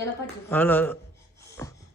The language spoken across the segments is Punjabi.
ਚਲੋ ਭੱਜੋ। ਆ ਲਾ ਲਾ।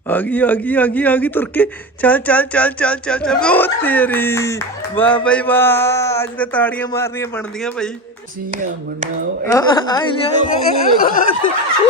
ਆ ਗਈ ਆ ਗਈ ਆ ਗਈ ਆ ਗਈ ਤੁਰ ਕੇ। ਚੱਲ ਚੱਲ ਚੱਲ ਚੱਲ ਚੱਲ ਚੱਲ। ਉਹ ਤੇਰੀ। ਵਾਹ ਬਈ ਵਾਹ। ਅੱਜ ਤੇ ਤਾੜੀਆਂ ਮਾਰਨੀਆਂ ਬਣਦੀਆਂ ਭਾਈ ਸੀਆਂ ਮਨਾਓ। ਆਈ ਲੈ ਉਹ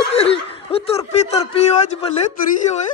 ਤੇਰੀ ਉਹ ਤੁਰਪੀ ਤੁਰਪੀ ਉਹ ਅੱਜ ਬੱਲੇ ਤੁਰੀ ਓਏ।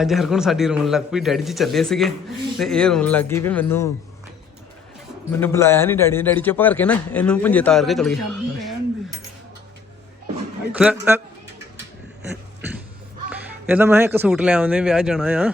ਅੱਜ ਹਰਗੁਣ ਸਾਡੀ ਰੋਣ ਲੱਗ ਪਈ ਡੈਡੀ ਜੀ ਚੱਲੇ ਸੀਗੇ। ਤੇ ਇਹ ਰੋਣ ਲੱਗ ਗਈ ਵੀ ਮੈਨੂੰ ਮੈਨੂੰ ਬੁਲਾਇਆ ਨਹੀਂ ਡੈਡੀ ਨੇ। ਡੈਡੀ ਚੁੱਪ ਕਰਕੇ ਨਾ ਇਹਨੂੰ ਭੁੰਜੇ ਤਾਰ ਕੇ ਚਲ ਗਏ। ਅ- ਇਹ ਤਾਂ ਮੈਂ ਇੱਕ ਸੂਟ ਲੈ ਆਉਂਦੇ, ਵਿਆਹ ਜਾਣਾ ਆ।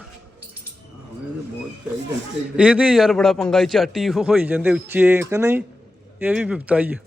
ਇਹਦੇ ਯਾਰ ਬੜਾ ਪੰਗਾ ਹੀ ਝਾਟੀ ਹੋਈ ਜਾਂਦੇ ਉੱਚੇ, ਕਿ ਨਹੀਂ? ਇਹ ਵੀ ਬਿਪਤਾ ਹੀ ਆ।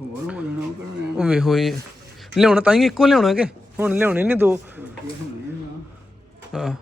ਹੋਰ ਉਹ ਵੇ ਹੋਏ ਲਿਆਉਣਾ ਤਾਂ ਹੀ ਇੱਕੋ ਲਿਆਉਣਾ ਕਿ? ਹੁਣ ਲਿਆਉਣੇ ਨੇ ਦੋ। ਹਾਂ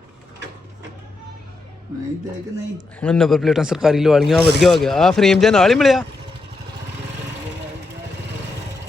ਨਹੀਂ ਤੇ ਨਹੀਂ ਹੁਣ ਨੰਬਰ ਪਲੇਟਾਂ ਸਰਕਾਰੀ ਲਵਾ ਲੀਆਂ ਵਧੀਆ ਹੋ ਗਿਆ। ਆ ਫਰੇਮ ਜਿਹਾ ਨਾਲ ਹੀ ਮਿਲਿਆ।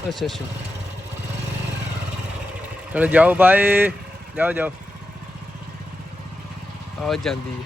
ਅੱਛਾ ਅੱਛਾ। ਚਲੋ ਜਾਓ ਬਾਏ। ਜਾਓ ਜਾਓ। ਆ ਜਾਂਦੀ ਹੈ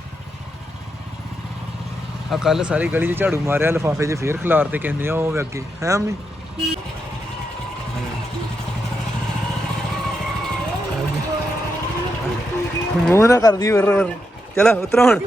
ਆ ਕੱਲ ਸਾਰੀ ਗਲੀ 'ਚ ਝਾੜੂ ਮਾਰਿਆ ਲਫਾਫੇ 'ਚ ਫੇਰ ਖਿਲਾਰ ਤੇ ਕਹਿੰਦੇ ਆ ਉਹ ਵੇ ਅੱਗੇ। ਹੈ ਅੰਮੀ? ਮੂੰਹ ਨਾ ਕਰਦੀ ਵਰ ਵਰ ਚਲੋ ਉਤਰੋ ਹੁਣ।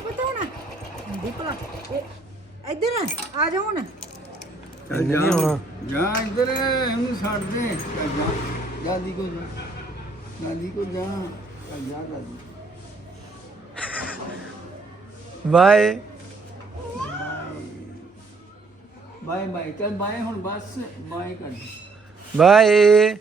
ਇੱਧਰ ਆ, ਜਾ ਹੁਣ। ਜਾ। ਇੱਧਰ ਇਹਨੂੰ ਛੱਡ ਦੇ। ਚੱਲ ਜਾ। ਦਾਦੀ ਕੋ ਦਾਦੀ ਬਾਏ। ਬਾਏ ਬਾਏ ਚੱਲ ਬਾਏ ਹੁਣ ਬਸ ਬਾਏ ਕਰ। ਬਾਏ।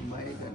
ਬਾਏ ਕਰ।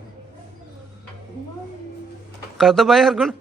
ਕਰ ਦੋ ਬਾਏ ਹਰਗੁਣ।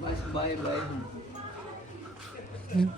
ਬਸ ਬਾਏ ਬਾਏ ਹੁਣ।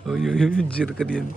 ਓਏ ਓਏ ਜਿੱਦ ਕਰੀ ਜਾਂਦੀ।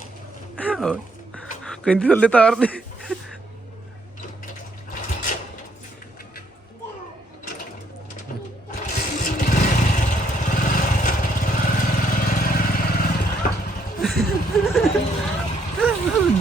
ਕਹਿੰਦੀ ਥੱਲੇ ਤਾਰ ਦੇ।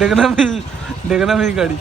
ਡਿਗਣਾ ਵੀ ਡਿਗਣਾ ਵੀ ਗਾੜੀ।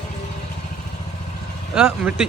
ਆ, ਮਿੱਟੀ।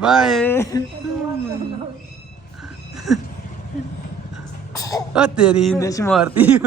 ਬਾਏ। ਆ, ਤੇਰੀ ਨੇ ਮਾਰਤੀ।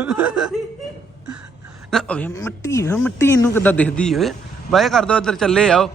ਨਾ, ਓਏ, ਮਿੱਟੀ ਮਿੱਟੀ ਇਹਨੂੰ ਕਿੱਦਾਂ ਦਿਖਦੀ ਓਏ? ਬਾਏ ਕਰ ਦੋ, ਇੱਧਰ ਚੱਲੇ ਆਓ।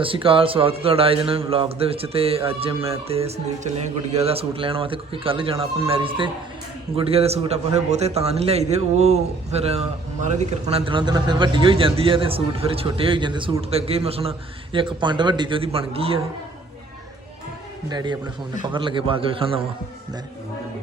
ਸਤਿ ਸ਼੍ਰੀ ਅਕਾਲ, ਸਵਾਗਤ ਹੈ ਤੁਹਾਡਾ ਅੱਜ ਦੇ ਨਵੇਂ ਵਲੌਗ ਦੇ ਵਿੱਚ ਤੇ ਅੱਜ ਮੈਂ ਤੇ ਸੰਦੀਪ ਚੱਲੇ ਹਾਂ ਗੁੜੀਆ ਦਾ ਸੂਟ ਲੈਣ ਵਾਸਤੇ ਕਿਉਂਕਿ ਕੱਲ ਜਾਣਾ ਆਪਾਂ ਮੈਰਿਜ ਤੇ। ਗੁੜੀਆ ਦੇ ਸੂਟ ਆਪਾਂ ਫਿਰ ਬਹੁਤੇ ਤਾਂ ਨਹੀਂ ਲਿਆਈਦੇ, ਉਹ ਫਿਰ ਮਹਾਰਾਜ ਦੀ ਕਿਰਪਾ ਨਾਲ ਦਿਨੋਂ ਦਿਨ ਫਿਰ ਵੱਡੀ ਹੋਈ ਜਾਂਦੀ ਹੈ ਤੇ ਸੂਟ ਫਿਰ ਛੋਟੇ ਹੋਈ ਜਾਂਦੇ, ਸੂਟ ਤੇ ਅੱਗੇ ਮਸਣ ਇੱਕ ਪੰਡ ਵੱਡੀ ਤੇ ਉਹਦੀ ਬਣ ਗਈ ਹੈ। ਡੈਡੀ ਆਪਣੇ ਫੋਨ 'ਤੇ ਕਵਰ ਲੱਗੇ ਪਾ ਕੇ ਵੇਖਣ ਵਾ ਲੈ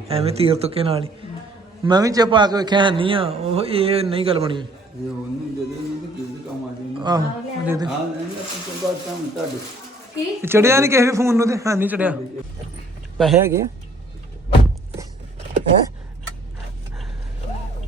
ਐਵੇਂ ਤੀਰ ਤੁੱਕੇ ਨਾਲ ਹੀ। ਮੈਂ ਵੀ ਚਾ ਪਾ ਕੇ ਵੇਖਿਆ ਹੈ ਨਹੀਂ ਆ ਉਹ ਇਹ ਨਹੀਂ ਗੱਲ ਬਣੀ। ਇਹ ਉਹਨੂੰ ਦੇ ਦੇ ਨਹੀਂ ਤੇ ਕਿਹਦੇ ਕੰਮ ਆ ਜਾਣਾ ਆਹੋ ਦੇ ਦੇ। ਹਾਂ ਨਹੀਂ ਆਪਾਂ ਤੋਂ ਬਾਅਦ ਕੰਮ ਤੁਹਾਡੇ। ਕੀ? ਚੜਿਆ ਨਹੀਂ ਕਿਸੇ ਵੀ ਫੋਨ ਨੂੰ ਤੇ ਹਾਂ ਨਹੀਂ ਚੜਿਆ। ਪੈਸੇ ਹੈਗੇ ਆ? ਹੈ?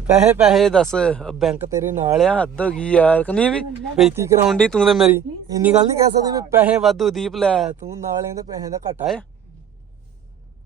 ਪੈਸੇ ਪੈਸੇ ਦੱਸ ਬੈਂਕ ਤੇਰੇ ਨਾਲ ਆ ਹੱਦ ਹੋ ਗਈ ਯਾਰ। ਕਨੀ ਵੀ ਬੇਇੱਜ਼ਤੀ ਕਰਾਉਣ ਦੀ ਤੂੰ ਤੇ ਮੇਰੀ? ਇੰਨੀ ਗੱਲ ਨਹੀਂ ਕਹਿ ਸਕਦੀ ਵੀ ਪੈਸੇ ਵਾਧੂ ਦੀਪ ਲੈ ਤੂੰ ਨਾਲ ਇਹਦੇ ਪੈਸੇ ਦਾ ਘਾਟਾ ਆ।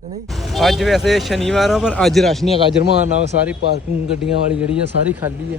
ਨਹੀਂ ਅੱਜ ਵੈਸੇ ਸ਼ਨੀਵਾਰ ਆ, ਪਰ ਅੱਜ ਰਸ਼ ਨਹੀਂ ਹੈਗਾ। ਜਰਮਾਨ ਨਾਲ ਸਾਰੀ ਪਾਰਕਿੰਗ ਗੱਡੀਆਂ ਵਾਲੀ ਜਿਹੜੀ ਆ, ਸਾਰੀ ਖਾਲੀ ਆ।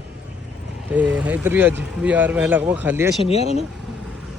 ਤੇ ਇੱਧਰ ਵੀ ਅੱਜ ਬਾਜ਼ਾਰ ਵੈਸੇ ਲਗਭਗ ਖਾਲੀ ਆ। ਸ਼ਨੀਵਾਰ ਆ ਨਾ?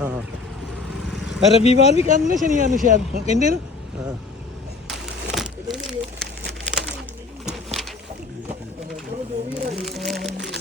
ਹਾਂ। ਰਵੀਵਾਰ ਵੀ ਕਹਿੰਦੇ ਨੇ ਸ਼ਨੀਵਾਰ ਨੂੰ ਸ਼ਾਇਦ ਕਹਿੰਦੇ ਨਾ। ਹਾਂ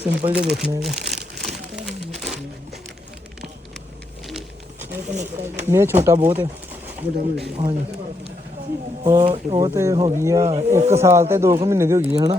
ਸਿੰਪਲ ਜਿਹਾ ਦੇਖਣਾ ਹੈਗਾ। ਨਹੀਂ ਛੋਟਾ ਬਹੁਤ ਹੈ ਹਾਂਜੀ। ਉਹ ਉਹ ਤੇ ਹੋ ਗਈ ਆ 1 ਸਾਲ ਤੇ 2 ਮਹੀਨੇ ਦੀ ਹੋ ਗਈ ਹੈ ਹਨਾ?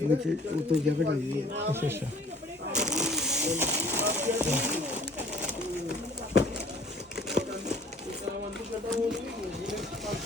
ਵਿੱਚ ਉਹ ਤੋਂ ਜਗੜ ਆਈ ਹੈ ਅੱਛਾ ਅੱਛਾ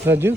ਰਾਜੂ?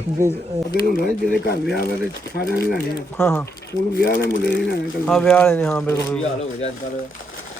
ਬ੍ਰਿਜ- ਅਹ, ਅੱਗੇ ਹੁੰਦਾ ਜਿਹੜੇ ਘਰ ਵਿਆਹ ਵਾਲੇ ਸਾਰਿਆਂ ਨੇ ਲੈਣੇ ਆ। ਹਾਂ ਹਾਂ। ਉਹਨੂੰ ਵਿਆਹ ਵਾਲੇ ਮੁੰਡੇ ਨੇ ਲੈਣੇ ਕੱਲ ਹਾਂ ਵਿਆਹ ਵਾਲੇ ਨੇ ਹਾਂ ਬਿਲਕੁਲ ਬਿਲਕੁਲ।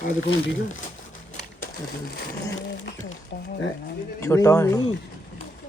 ਆ ਦੇਖੋ ਹੁਣ ਠੀਕ ਹੈ ਛੋਟਾ ਹੋਇਆ।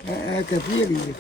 ਇਹ ਕੈਪੀ ਹੈਗੀ ਹੈ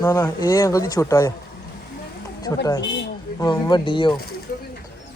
ਨਾ ਨਾ ਇਹ ਅੰਕਲ ਜੀ ਛੋਟਾ ਜਿਹਾ। ਛੋਟਾ ਜਿਹਾ ਉਹ ਵੱਡੀ ਹੈ ਉਹ।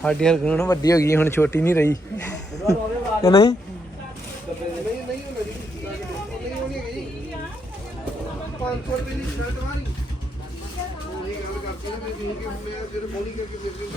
ਸਾਡੀ ਹਰਗੁਣ ਹੁਣ ਵੱਡੀ ਹੋ ਗਈ ਹੈ, ਹੁਣ ਛੋਟੀ ਨਹੀਂ ਰਹੀ। ਕਿ ਨਹੀਂ?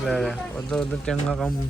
ਲੈ ਲੈ ਉਧਰ ਉਧਰ ਚੰਗਾ ਕੰਮ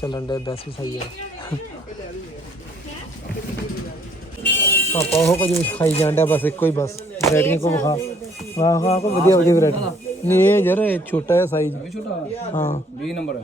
ਚੱਲਣ ਦਾ ਬਸ ਵੀ ਸਹੀ ਹੈ। ਪਾਪਾ ਉਹ ਕੁਝ ਖਾਈ ਜਾਂਦਾ ਬਸ ਇੱਕੋ ਹੀ ਬਸ। ਵੈਰਾਈਟੀਆਂ ਕੋ ਵਿਖਾ। ਵਾਹ ਹਾਂ ਕੋ ਵਧੀਆ ਵਧੀਆ ਵੈਰਾਈਟੀ ਨਹੀਂ ਇਹ ਯਾਰ ਇਹ ਛੋਟਾ ਹੈ ਸਾਈਜ਼ ਹਾਂ। 20 ਨੰਬਰ।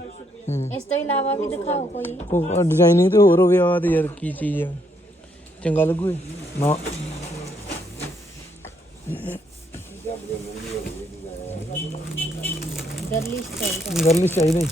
ਇਸ ਤੋਂ ਇਲਾਵਾ ਵੀ ਦਿਖਾਓ ਕੋਈ। ਕੋ ਡਿਜ਼ਾਈਨਿੰਗ ਤੇ ਹੋਰ ਹੋਵੇ ਆ ਤੇ ਯਾਰ ਕੀ ਚੀਜ਼ ਆ। ਚੰਗਾ ਲੱਗੂ ਇਹ? ਨਾ। ਗਰਲੀ ਸਟਾਈਲ ਗਰਲੀ ਚਾਹੀਦਾ ਹੀ।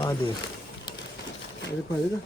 ਆ ਦੇਖ। ਇਹ ਪਾਏਗਾ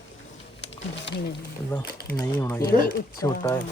ਇਹਦਾ? ਨਹੀਂ ਹੋਣਾ ਯਾਰ ਛੋਟਾ ਹੈ।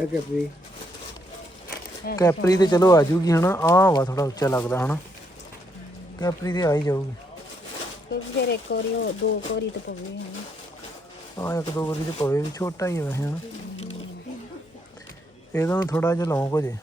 ਇਹ ਕੈਪਰੀ। ਕੈਪਰੀ ਤੇ ਚਲੋ ਆ ਜੂਗੀ ਹਨਾ ਆ ਵਾ ਥੋੜਾ ਉੱਚਾ ਲੱਗਦਾ ਹਨਾ। ਕੈਪਰੀ ਤੇ ਆ ਹੀ ਜਾਊਗੀ। ਕਿਉਂਕਿ ਫਿਰ ਇੱਕ ਵਾਰੀ ਉਹ ਦੋ ਕੁ ਵਾਰੀ ਤਾਂ ਪਵੇ ਹੈ ਆ ਇੱਕ ਦੋ ਵਾਰੀ ਤੇ ਪਵੇ ਵੀ ਛੋਟਾ ਹੀ ਹੈ ਵੈਸੇ ਹਨਾ। ਇਹਦਾ ਥੋੜਾ ਜਿਹਾ ਲੌਂਗ ਹੋ ਜੇ।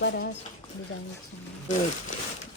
ਪਰ ਡਿਜ਼ਾਈਨ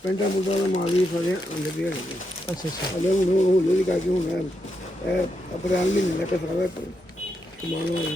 ਪਿੰਡਾ ਮੁੰਡਾ ਦਾ ਮਾਲ ਵੀ ਸਾਰੇ ਅੰਦਰ ਵੀ ਹੈਗੇ ਅੱਛਾ ਅੱਛਾ ਹਲੇ ਹੁਣ ਉਹ ਹੌਲੀ ਹੌਲੀ ਕਰਕੇ ਹੁਣ ਇਹ ਇਹ ਅਪ੍ਰੈਲ ਮਹੀਨੇ ਤੱਕ ਸਾਰਾ ਸਮਾਨ ਹੋਣਾ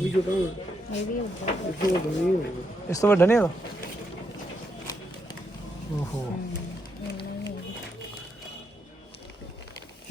ਵੀ ਛੋਟਾ ਹੋਣਾ ਇਹ ਵੀ ਹੁੰਦਾ ਇਸ ਤੋਂ ਵੱਡਾ ਨਹੀਂ ਹੋਣਾ ਇਸ ਤੋਂ ਵੱਡਾ ਨਹੀਂ ਹੈਗਾ ਓਹੋ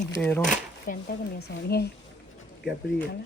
ਫੇਰ ਉਹ ਪੈਂਟਾਂ ਕਿੰਨੀਆਂ ਸੋਹਣੀਆਂ ਹੈ ਕੈਪਰੀ ਹੈ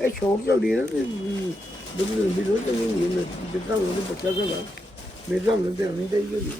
ਇਹ ਸ਼ੌਟ ਚੱਲਦੀ ਹੈ ਨਾ ਤੇ ਦੁੱਧ ਲੰਬੀ ਦੁੱਧ ਚੱਲਦੀ ਹੁੰਦੀ ਹੈ ਜਿੱਦਾਂ ਉਹਦੇ ਬੱਚਾ ਘੜਾ ਮੇਰੇ ਸਾਹਮਣੇ ਤੇ ਆਉਣੀ ਚਾਹੀਦੀ ਹੁੰਦੀ ਹੈ।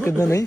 ਕਿੱਦਾਂ ਨਹੀਂ?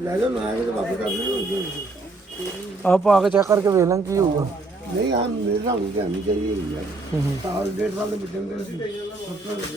ਲੈ ਜਾ ਨਾ ਆਏ ਤਾਂ ਵਾਪਸ ਕਰ ਲੈਣਾ ਹੁੰਦੀ। ਆ ਪਾ ਕੇ ਚੈੱਕ ਕਰਕੇ ਵੇਖ ਲਾਂ ਕੀ ਹੋਊਗਾ। ਨਹੀਂ ਆ ਮੇਰੇ ਸਾਹਮਣੇ ਤੇ ਆਉਣੀ ਚਾਹੀਦੀ ਹੁੰਦੀ ਹੈ ਹੂੰ ਹੂੰ। ਸਾਲ ਡੇਢ ਸਾਲ ਦੇ ਬੱਚੇ ਦੇ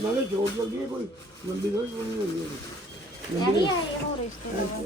ਨਾਲੇ ਸ਼ੌਟ ਚੱਲਦੀ ਹੈ ਕੋਈ ਲੰਬੀ ਦੁੱਧ ਨਹੀਂ ਹੁੰਦੀ ਨਹੀਂ। ਆਏ ਹੋਰ ਇਸ ਤੋਂ ਇਲਾਵਾ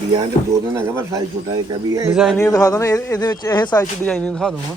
ਡਿਜ਼ਾਈਨ ਤੇ ਦੋ ਦਿਨ ਹੈਗਾ ਪਰ ਸਾਈਜ਼ ਛੋਟਾ ਹੈ ਕभी ਹੈ ਡਿਜ਼ਾਈਨਿੰਗ ਦਿਖਾ ਦੋ ਨਾ ਇਹ- ਇਹਦੇ ਵਿੱਚ ਇਹ ਸਾਈਜ਼ ਚ ਡਿਜ਼ਾਈਨਿੰਗ ਦਿਖਾ ਦੋ ਹਾਂ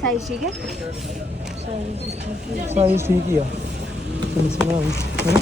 ਸਾਈਜ਼ ਠੀਕ ਹੈ? ਸਾਈਜ਼ ਸਾਈਜ਼ ਠੀਕ ਹੀ ਆ। ਕਿੰਨਾ ਸੋਹਣਾ ਵੀ ਹੈ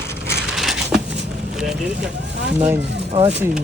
ਨਹੀਂ ਆ ਚੀਜ਼।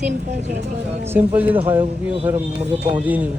ਸਿੰਪਲ ਜਿਹਾ ਸਿੰਪਲ ਜਿਹੀ ਦਿਖਾਇਓ ਕਿਉਂਕਿ ਉਹ ਫਿਰ ਮੁੜ ਕੇ ਪਾਉਂਦੀ ਨਹੀਂ।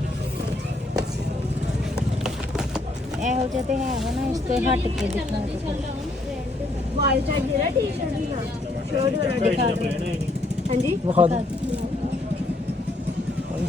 ਇਹੋ ਜਿਹਾ ਤੇ ਹੈ ਨਾ ਇਸ ਤੋਂ ਹਟ ਕੇ ਦਿਖਾ ਦੋ ਵਾਈਟ ਹੈ ਜਿਹੜਾ ਟੀ-ਸ਼ਰਟ ਵੀ ਨਾ ਸ਼ਰਟ ਵਾਲਾ ਦਿਖਾ ਦਿਓ ਹਾਂਜੀ ਵਿਖਾ ਦੋ ਆ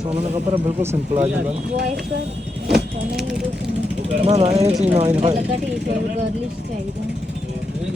ਸੋਹਣਾ ਲੱਗਾ ਪਰ ਬਿਲਕੁਲ ਸਿੰਪਲ ਆ ਜਾਂਦਾ ਵਾਈਟ ਕਰ ਨਹੀਂ ਇਹਦੇ ਤੋਂ ਨਾ ਨਾ ਇਹ ਚੀਜ਼ ਨਾ ਹੀ ਦਿਖਾਇਓ ਲੱਗਾ ਟੀ-ਸ਼ਰਟ ਗਰਲਿਸ਼ ਚਾਹੀਦਾ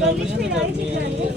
ਕਲਿਸ਼ ਵੀ ਰਾਈ ਚੀਜ਼ਾਂ ਨੇ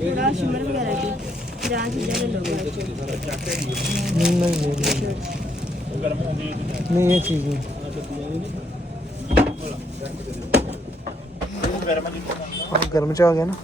ਥੋੜਾ ਸ਼ਿਮਰ ਵਗੈਰਾ ਦੀ ਜਾਂ ਚੀਜ਼ਾਂ ਲੈ ਲਓ ਨਹੀਂ ਨਹੀਂ ਨਹੀਂ ਨਹੀਂ। ਨਹੀਂ ਇਹ ਚੀਜ਼ ਨਹੀਂ ਹਾਂ ਗਰਮ ਚ ਆ ਗਿਆ ਨਾ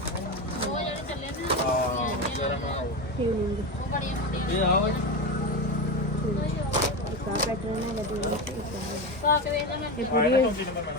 ਇਹ ਪੂਰੀ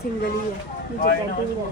ਸਿੰਗਲ ਹੀ ਹੈ ਨੀਚੇ ਪੈਂਟ ਵੀ ਹੈ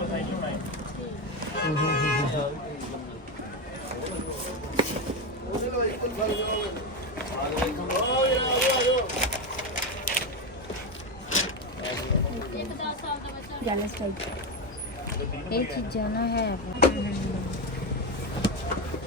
ਜੈਲਸ ਟਾਈਪ ਇਹ ਚੀਜ਼ਾਂ ਨਾ ਹੈ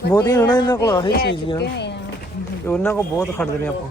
ਬਹੁਤੀ ਹਨਾ ਇਹਨਾਂ ਕੋਲ ਆਹੀ ਚੀਜ਼ਾਂ। ਤੇ ਉਹਨਾਂ ਕੋਲ ਬਹੁਤ ਖੜਦੇ ਨੇ ਆਪਾਂ।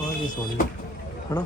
ਆਹ ਜੀ ਸੋਹਣੀ ਹਨਾ?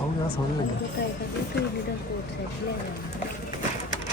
ਆਹ ਯਾਰ ਸੋਹਣੀ ਲੱਗੀ।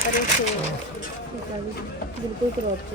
ਪਰ ਇਹ ਬਿਲਕੁਲ ਕਰੋਪ ਚ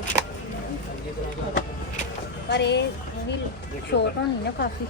ਪਰ ਇਹ ਥੋੜੀ ਸ਼ੋਰਟ ਹੋਣੀ ਨਾ ਕਾਫੀ।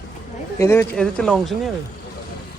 ਇਹਦੇ ਵਿੱਚ ਇਹਦੇ ਚ ਲੌਂਗਸ ਨਹੀਂ ਹੈਗੇ?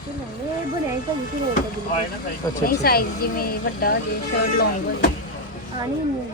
ਇਹ ਬਣਿਆ ਹੀ ਭਾਜੀ ਕਿ ਰੋਟ ਦਾ ਬਿਲਕੁਲ ਅੱਛਾ। ਨਹੀਂ ਸਾਈਜ਼ ਜਿਵੇਂ ਵੱਡਾ ਹੋ ਜੇ ਸ਼ਰਟ ਲੌਂਗ ਹੋ ਜੇ। ਆਣੀ ਨਹੀਂ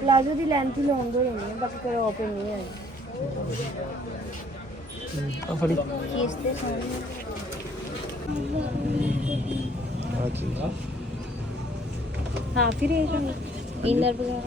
ਪਲਾਜ਼ੋ ਦੀ ਲੈਂਥ ਹੀ ਲੌਂਗ ਹੋ ਜਾਂਦੀ ਹੈ ਬਾਕੀ ਕਰੋਪ ਨਹੀਂ ਹੈ ਆ ਫੜੀ। ਇਸ ਤੇ ਸੋਹਣੀ ਆ। ਚੀਜ਼ ਹਾਂ ਫਿਰ ਇਹ ਇਨਰ ਵਗੈਰਾ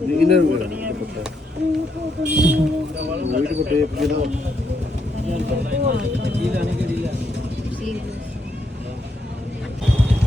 ਨਹੀਂ? ਇਨਰ ਦੁਪੱਟਾ। ਉਹ ਦੁਪੱਟੇ। ਜਿਹੜਾ ਸੀ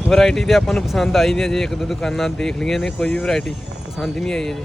ਵੈਰਾਈਟੀ ਤੇ ਆਪਾਂ ਨੂੰ ਪਸੰਦ ਆਈ ਨਹੀਂ ਜੇ ਇੱਕ ਦੋ ਦੁਕਾਨਾਂ ਦੇਖ ਲਈਆਂ ਨੇ, ਕੋਈ ਵੀ ਵੈਰਾਈਟੀ ਪਸੰਦ ਹੀ ਨਹੀਂ ਆਈ ਜੀ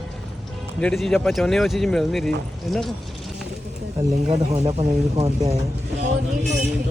ਜਿਹੜੀ ਚੀਜ਼ ਆਪਾਂ ਚਾਹੁੰਦੇ ਹਾਂ, ਉਹ ਚੀਜ਼ ਮਿਲ ਨਹੀਂ ਰਹੀ। ਇਹਨਾਂ ਕੋ ਆ ਲਹਿੰਗਾ ਦਿਖਾਉਂਦਾ ਆਪਾਂ ਨਵੀਂ ਦੁਕਾਨ ਤੇ ਆਏ ਹਾਂ। ਹੋਰ ਵੀ ਕੋਈ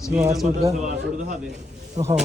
ਸਲਵਾਰ ਸੂਟ ਦਾ? ਸਲਵਾਰ ਸੂਟ ਦਿਖਾ ਦੇ ਦਿਖਾਓ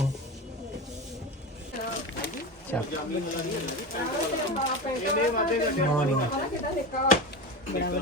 ਚੱਕ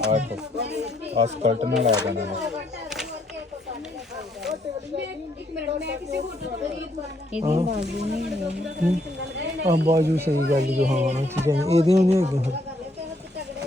ਹਾਂ ਨਹੀਂ ਆ ਸਕਲਟ ਨਾਲ ਆ ਜਾਣਾ ਇਹਦੀ ਬਾਜ਼ੂ ਨਹੀਂ ਹੈ ਆ ਬਾਜੂ ਸਹੀ ਗੱਲ ਜੋ ਹਾਂ। ਚੀਜ਼ਾਂ ਇਹਦੀਆਂ ਨਹੀਂ ਹੈਗੀਆਂ ਫਿਰ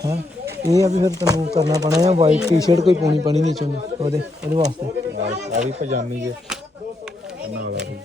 ਹਾਂ। ਇਹ ਆ ਵੀ ਫਿਰ ਤੈਨੂੰ ਕਰਨਾ ਪੈਣਾ ਆ ਵਾਈਟ ਟੀ-ਸ਼ਰਟ ਕੋਈ ਪਾਉਣੀ ਪੈਣੀ ਨਹੀਂ ਚੋਂ ਉਹਦੇ ਉਹਦੇ ਵਾਸਤੇ। ਆ ਵੀ ਪਜਾਮੀ ਜੇ। ਨਾਲ ਆ ਰਹੀ।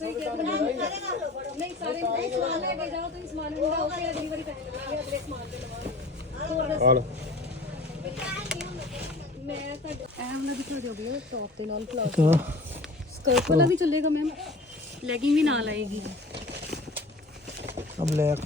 ਨਹੀਂ ਸਾਰੇ ਨਹੀਂ ਸਮਾਨ ਲੈ ਕੇ ਜਾਓ ਤੁਸੀਂ ਸਮਾਨ ਨੂੰ ਲਾਓ ਫਿਰ ਅਗਲੀ ਵਾਰੀ ਪੈਸੇ ਲਵਾਂਗੇ ਅਗਲੇ ਸਮਾਨ ਤੇ ਲਵਾਂਗੇ ਆ ਲਓ ਮੈਂ ਤੁਹਾਡੇ ਇਹ ਵਾਲਾ ਵੀ ਤੁਹਾਡੇ ਹੋਵੇ ਟੌਪ ਦੇ ਨਾਲ ਪਲਾਜ਼ੋ ਤਾਂ ਸਕਰਟ ਵਾਲਾ ਵੀ ਚੱਲੇਗਾ ਮੈਮ ਲੈਗਿੰਗ ਵੀ ਨਾਲ ਆਏਗੀ। ਆ ਬਲੈਕ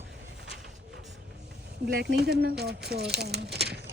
ਬਲੈਕ ਨਹੀਂ ਕਰਨਾ। ਟੌਪ ਸ਼ੋਰਟ ਹੈ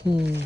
ਹੂੰ।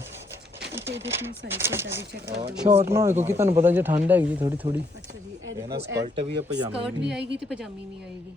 ਤੇ ਇਹਦੇ ਵਿੱਚ ਸਾਈਜ਼ ਛੋਟਾ ਵੀ ਚੈੱਕ ਕਰ ਦਿਓ ਸ਼ਾਰਟ ਨਾ ਹੋਵੇ ਕਿਉਂਕਿ ਤੁਹਾਨੂੰ ਪਤਾ ਜੇ ਠੰਡ ਹੈਗੀ ਥੋੜੀ ਥੋੜੀ ਅੱਛਾ ਜੀ ਇਹ ਇਹ ਨਾ ਸਕਰਟ ਵੀ ਆ ਪਜਾਮੀ ਸਕਰਟ ਵੀ ਆਏਗੀ ਤੇ ਪਜਾਮੀ ਵੀ ਆਏਗੀ।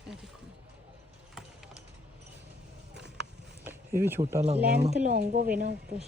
ਇਹ ਦੇਖੋ। ਇਹ ਵੀ ਛੋਟਾ ਲੱਗਦਾ ਲੈਂਥ ਲੌਂਗ ਹੋਵੇ ਨਾ ਉੱਪਰ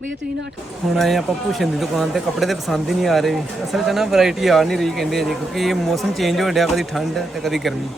ਭਈਆ ਤੁਸੀਂ ਨਾ ਅੱਠ ਹੁਣ ਆਏ ਆਪਾਂ ਭੂਸ਼ਣ ਦੀ ਦੁਕਾਨ ਤੇ ਕੱਪੜੇ ਤੇ ਪਸੰਦ ਹੀ ਨਹੀਂ ਆ ਰਹੇ। ਅਸਲ 'ਚ ਨਾ ਵੈਰਾਈਟੀ ਆ ਨਹੀਂ ਰਹੀ ਕਹਿੰਦੇ ਅਜੇ ਕਿਉਂਕਿ ਇਹ ਮੌਸਮ ਚੇਂਜ ਹੋ ਰਿਹਾ ਕਦੀ ਠੰਡ ਤੇ ਕਦੀ ਗਰਮੀ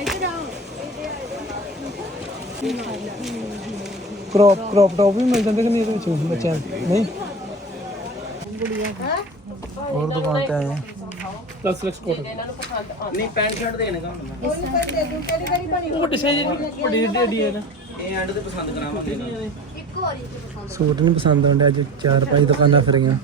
ਇੱਧਰ ਆਓ ਕ੍ਰੌਪ ਕ੍ਰੌਪ ਟੌਪ ਵੀ ਮਿਲ ਜਾਂਦੇ ਕਿ ਨਹੀਂ ਇਹਦੇ ਵਿੱਚ ਬੱਚਿਆਂ ਦੇ ਨਹੀਂ? ਹੋਰ ਦੁਕਾਨ ਤੇ ਆਏ ਆ। ਪਲੱਸ ਲਕਸ ਕੋਟ ਨਹੀਂ ਪੈਂਟ ਸ਼ਰਟ ਦੇਣੇ ਕੰਮ ਵੱਡੇ ਸਾਈਜ਼ ਵੱਡੀ ਏਡੀ ਹੈ ਨਾ। ਇਹ ਐਂਡ ਤੇ ਪਸੰਦ ਕਰਾਵਾਂਗੇ ਸੂਟ ਨਹੀਂ ਪਸੰਦ ਆਉਂਦਾ ਅੱਜ ਚਾਰ ਪੰਜ ਦੁਕਾਨਾਂ ਫਿਰੀਆਂ।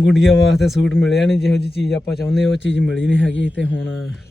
ਗੁੜੀਆ ਵਾਸਤੇ ਸੂਟ ਮਿਲਿਆ ਨਹੀਂ ਜਿਹੋ ਜੀ ਚੀਜ਼ ਆਪਾਂ ਚਾਹੁੰਦੇ ਉਹ ਚੀਜ਼ ਮਿਲੀ ਨਹੀਂ ਹੈਗੀ ਤੇ ਹੁਣ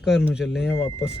ਘਰ ਨੂੰ ਚੱਲੇ ਆ ਵਾਪਸ।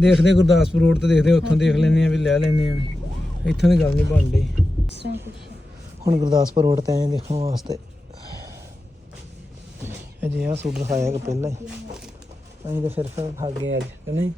ਦੇਖਦੇ ਗੁਰਦਾਸਪੁਰ ਰੋਡ ਤੇ ਦੇਖਦੇ ਉੱਥੋਂ ਦੇਖ ਲੈਂਦੇ ਆ ਵੀ ਲੈ ਲੈਂਦੇ ਆ ਇੱਥੋਂ ਦੀ ਗੱਲ ਨਹੀਂ ਬਣਦੀ। ਹੁਣ ਗੁਰਦਾਸਪੁਰ ਰੋਡ ਤੇ ਆਏ ਦੇਖਣ ਵਾਸਤੇ। ਅਜੇ ਆ ਸੂਟ ਦਿਖਾਇਆ ਕਿ ਪਹਿਲਾਂ ਹੀ। ਅਸੀਂ ਤਾਂ ਫਿਰ ਫਿਰ ਥੱਕ ਗਏ ਅੱਜ, ਕਿ ਨਹੀਂ?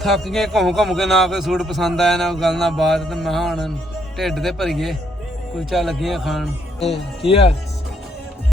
ਥੱਕ ਗਏ, ਘੁੰਮ ਘੁੰਮ ਕੇ ਨਾ ਕੋਈ ਸੂਟ ਪਸੰਦ ਆਇਆ, ਨਾ ਕੋਈ ਗੱਲ, ਨਾ ਬਾਤ, ਤੇ ਮੈਂ ਕਿਹਾ ਹੁਣ ਢਿੱਡ ਤੇ ਭਰੀਏ। ਕੁਲਚਾ ਲੱਗੀਆਂ ਖਾਣ। ਤੇ ਕੀ ਆ?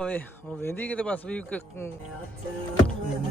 ਓਏ ਉਹ ਵੇਂਦੀ ਕਿਤੇ ਬਸ ਵੀ ਕ-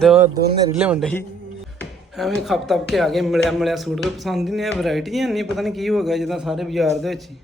ਦੋ ਦੋਨੇ ਰਿਲੇ ਹੁੰਦੇ ਐਵੇਂ ਖੱਪ ਤੱਪ ਕੇ ਆ ਗਏ ਮਿਲਿਆ ਮਿਲਿਆ ਸੂਟ ਕੋਈ ਪਸੰਦ ਹੀ ਨਹੀਂ ਆ ਵੈਰਾਈਟੀਆਂ ਨਹੀਂ ਪਤਾ ਨਹੀਂ ਕੀ ਹੋ ਗਿਆ ਜਿੱਦਾਂ ਸਾਰੇ ਬਾਜ਼ਾਰ ਦੇ ਵਿੱਚ ਹੀ।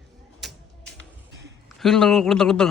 ਹਿਲ ਲੜ ਲੜ ਲੜ ਲੜ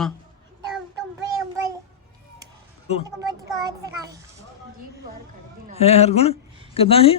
ਹੈ ਹਰਗੁਣ ਕਿਦਾਂ ਹੈ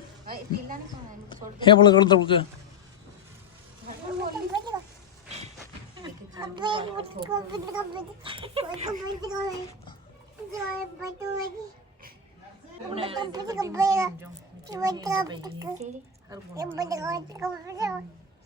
ਹੈ ਬੋਲ ਦੜ ਕੇ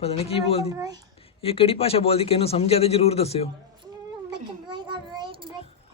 ਪਤਾ ਨਹੀਂ ਕੀ ਬੋਲਦੀ। ਇਹ ਕਿਹੜੀ ਭਾਸ਼ਾ ਬੋਲਦੀ? ਕਿਹਨੂੰ ਸਮਝਿਆ ਤੇ ਜਰੂਰ ਦੱਸਿਓ।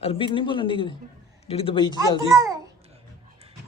ਅਰਬੀ ਨਹੀਂ ਬੋਲਣ ਦੀ ਕਿਤੇ? ਜਿਹੜੀ ਦੁਬਈ ਚ ਚੱਲਦੀ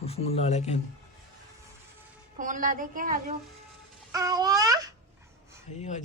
ਫੋਨ ਲਾ ਲਿਆ ਕਿਸੇ ਫੋਨ ਲਾ ਦੇ ਕੇ ਆ ਜਾਓ। ਹੇ ਆ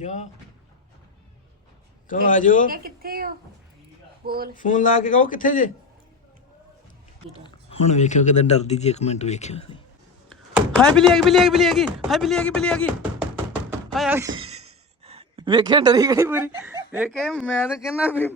ਕਹੋ ਆ ਜਾਓ। ਕਿ ਕਿੱਥੇ ਹੋ? ਬੋਲ। ਫੋਨ ਲਾ ਕੇ ਕਹੋ ਕਿੱਥੇ ਜੇ? ਹੁਣ ਵੇਖਿਓ ਕਿਦਾਂ ਡਰਦੀ ਜੀ ਇੱਕ ਮਿੰਟ ਵੇਖਿਓ ਹਾਏ ਬਿੱਲੀ ਆ ਗਈ ਬਿੱਲੀ ਆ ਗਈ ਬਿੱਲੀ ਆ ਗਈ। ਹਾਏ ਬਿੱਲੀ ਆ ਗਈ ਬਿੱਲੀ ਆ ਗਈ। ਹਾਏ ਆ ਗਈ। ਵੇਖਿਆ ਡਰੀ ਗਈ ਪੂਰੀ। ਵੇਖੇ ਮੈਂ ਤਾਂ ਕਹਿੰਦਾ ਵੀ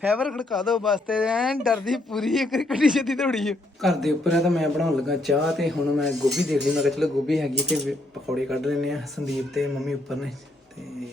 ਫੇਵਰ ਖੜਕਾ ਦੋ ਬਸ ਤੇ ਐਂ ਡਰਦੀ ਪੂਰੀ ਇੱਕ ਕੱਢੀ ਛੇਤੀ ਦੌੜੀ ਆ ਘਰ ਦੇ ਉੱਪਰ ਆ ਤਾਂ ਮੈਂ ਬਣਾਉਣ ਲੱਗਾ ਚਾਹ ਤੇ ਹੁਣ ਮੈਂ ਗੋਭੀ ਦੇਖ ਲਈ। ਮੈਂ ਕਿਹਾ ਚਲੋ ਗੋਭੀ ਹੈਗੀ ਤੇ ਵੀ ਪਕੌੜੇ ਕੱਢ ਲੈਨੇ ਆ ਸੰਦੀਪ ਤੇ ਮੰਮੀ ਉੱਪਰ ਨੇ। ਤੇ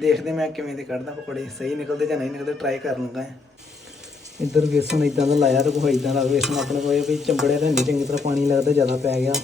ਦੇਖਦੇ ਮੈਂ ਕਿਵੇਂ ਦੇ ਕੱਢਦਾ ਪਕੌੜੇ, ਸਹੀ ਨਿਕਲਦੇ ਜਾਂ ਨਹੀਂ ਨਿਕਲਦੇ ਟਰਾਈ ਕਰ ਲੂੰਗਾ ਇੱਧਰ ਵੇਸਣ ਇਦਾਂ ਦਾ ਲਾਇਆ ਤੇ ਕੋਈ ਇਦਾਂ ਦਾ ਵੇਸਣ ਆਪਣੇ ਕੋਲ ਵੀ ਚੰਬੜਿਆ ਤਾਂ ਨਹੀਂ ਚੰਗੀ ਤਰ੍ਹਾਂ ਪਾਣੀ ਲੱਗਦਾ, ਜ਼ਿਆਦਾ ਪੈ ਗਿਆ।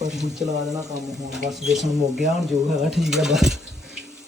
ਪਰ ਹੁਣ ਚਲਾ ਦੇਣਾ ਕੰਮ ਹੁਣ, ਬਸ ਵੇਸਣ ਮੁੱਕ ਗਿਆ, ਹੁਣ ਜੋ ਹੈਗਾ ਠੀਕ ਆ, ਬਸ।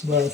ਬਸ।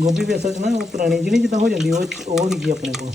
ਗੋਭੀ ਵੀ 'ਚ ਨਾ ਉਹ ਪੁਰਾਣੀ ਜਿਹੀ ਜਿੱਦਾਂ ਹੋ ਜਾਂਦੀ, ਉਹ ਉਹ ਸੀਗੀ ਆਪਣੇ ਕੋਲ।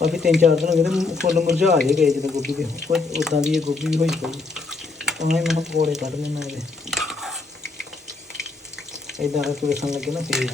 ਕਾਫੀ ਤਿੰਨ ਚਾਰ ਦਿਨ ਹੋ ਗਏ ਤੇ ਫੁੱਲ ਮੁਰਝਾ ਜੇ ਗਏ ਜਦੋਂ ਗੋਭੀ ਦੇ ਉਦਾਂ ਦੀ ਇਹ ਗੋਭੀ ਵੀ ਹੋਈ ਪਈ। ਤਾਂ ਹੀ ਮੈਂ ਪਕੌੜੇ ਕੱਢ ਲੈਣਾ ਇਹਦੇ। ਇਦਾਂ ਕਰਕੇ ਵੇਸਣ ਲੱਗੇ ਨਾ ਫੇਰ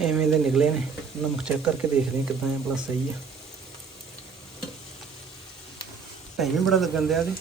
ਐਵੇਂ ਦੇ ਨਿਕਲੇ ਨੇ। ਨਮਕ ਚੈੱਕ ਕਰਕੇ ਦੇਖਦੇ ਹਾਂ ਕਿਦਾਂ ਹੈ ਭਲਾ ਸਹੀ ਆ। ਟਾਈਮ ਹੀ ਬੜਾ ਲੱਗਣ ਦਿਆ ਤੇ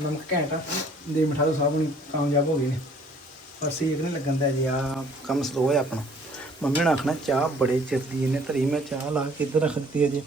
ਨਮਕ ਘੈਂਟਾ ਦੇ ਮਿਠਾਈ ਸਾਹਿਬ ਨੂੰ ਕਾਮਯਾਬ ਹੋ ਗਏ ਨੇ। ਪਰ ਸੇਕ ਨਹੀਂ ਲੱਗਣ ਦਿਆ ਜੀ ਆ ਕੰਮ ਸਲੋ ਹੈ ਆਪਣਾ। ਮੰਮੀ ਨੇ ਆਖਣਾ ਚਾਹ ਬੜੇ ਚਿਰ ਦੀ ਇਹਨੇ ਧਰੀ ਮੈਂ ਚਾਹ ਲਾ ਕੇ ਇੱਧਰ ਰੱਖ ਦਿੱਤੀ ਹੈ ਜੀ।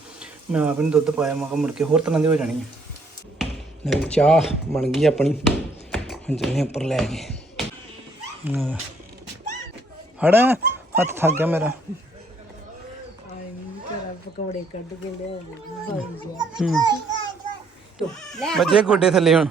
ਮੈਂ ਆਪ ਨੇ ਦੁੱਧ ਪਾਇਆ ਮੈਂ ਕਿਹਾ ਮੁੜ ਕੇ ਹੋਰ ਤਰ੍ਹਾਂ ਦੀ ਹੋ ਜਾਣੀ ਹੈ। ਲੈ ਚਾਹ ਬਣ ਗਈ ਆਪਣੀ। ਹੁਣ ਚੱਲੇ ਉੱਪਰ ਲੈ ਕੇ। ਹਾਂ। ਫੜ ਹੱਥ ਥੱਕ ਗਿਆ ਮੇਰਾ। ਪਕੌੜੇ ਕੱਢ ਕੇ ਲਿਆ ਬੱਜੇ ਗੋਡੇ ਥੱਲੇ ਹੁਣ।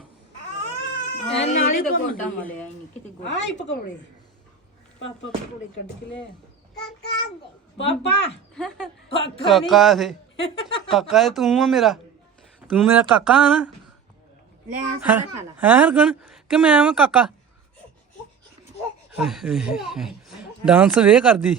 ਹੀ ਨਹੀਂ ਕਿਤੇ ਆਈ ਪਕੌੜੇ। ਪਾਪਾ ਪਕੌੜੇ ਕੱਢ ਕੇ ਲੈ ਪਾਪਾ ਕਾਕਾ ਸੇ ਕਾਕਾ ਇਹ। ਤੂੰ ਆ ਮੇਰਾ। ਤੂੰ ਮੇਰਾ ਕਾਕਾ ਆ ਨਾ? ਲੈ ਸਾਰਾ ਖਾ ਲਾ ਹੈ ਹਰਗੁਣ ਕਿ ਮੈਂ ਆਵਾਂ ਕਾਕਾ? ਡਾਂਸ ਵੇ ਕਰਦੀ।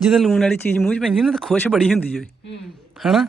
ਜਦੋਂ ਲੂਣ ਵਾਲੀ ਚੀਜ਼ ਮੂੰਹ 'ਚ ਪੈਂਦੀ ਨਾ ਤਾਂ ਖੁਸ਼ ਬੜੀ ਹੁੰਦੀ ਓਏ। ਹਨਾ?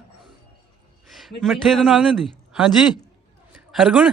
ਮਿੱਠੇ ਦੇ ਨਾਲ ਨਹੀਂ ਹੁੰਦੀ। ਹਾਂਜੀ। ਹਰਗੁਣ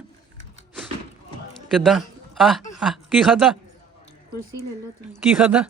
ਕਿੱਦਾਂ? ਆ ਆ ਕੀ ਖਾਦਾ ਕੁਰਸੀ ਲੈ ਲਓ ਤੁਸੀਂ। ਕੀ ਖਾਦਾ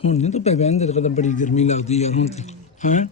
ਹੁਣ ਨਹੀਂ ਤਾਂ ਪੈ ਬੈਠ ਦੇ ਤਾਂ ਬੜੀ ਗਰਮੀ ਲੱਗਦੀ ਯਾਰ ਹੁਣ ਤੇ। ਹੈ?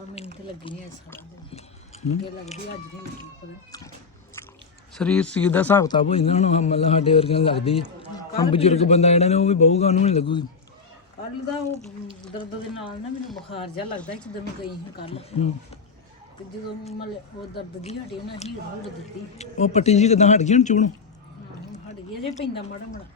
ਮੈਨੂੰ ਤੇ ਲੱਗੀ ਨਹੀਂ ਸਾਰਾ ਦਿਨ ਤੇ ਲੱਗਦੀ ਅੱਜ ਨਹੀਂ ਲੱਗੀ ਪਤਾ ਸਰੀਰ ਸੀਰ ਦਾ ਹਿਸਾਬ ਕਿਤਾਬ ਹੋ ਜਾਂਦਾ ਹੁਣ ਮਤਲਬ ਸਾਡੇ ਵਰਗਿਆਂ ਨੂੰ ਲੱਗਦੀ ਹਮ ਬਜ਼ੁਰਗ ਬੰਦਾ ਜਿਹੜਾ ਨੇ ਉਹ ਵੀ ਬਹੂਗਾ ਉਹਨੂੰ ਨਹੀਂ ਲੱਗੂਗੀ। ਕੱਲ ਦਾ ਉਹ ਦਰਦ ਦੇ ਨਾਲ ਨਾ ਮੈਨੂੰ ਬੁਖਾਰ ਜਿਹਾ ਲੱਗਦਾ ਸੀ ਜਦੋਂ ਮੈਂ ਗਈ ਹਾਂ। ਕੱਲ। ਤੇ ਜਦੋਂ ਮਤਲਬ ਉਹ ਦਰਦ ਦੀ ਹਟੀ ਉਹਨਾਂ ਹੀੜ ਹੂੜ ਦਿੱਤੀ। ਉਹ ਪੱਟੀ ਜੀ ਕਿਦਾਂ ਹਟ ਗਈ ਹੁਣ ਚੂਣੋਂ? ਹੁਣ ਹਟ ਗਿਆ ਜੇ ਪੈਂਦਾ ਮਾੜਾ ਮਾੜਾ